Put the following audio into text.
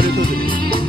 Salut à tous.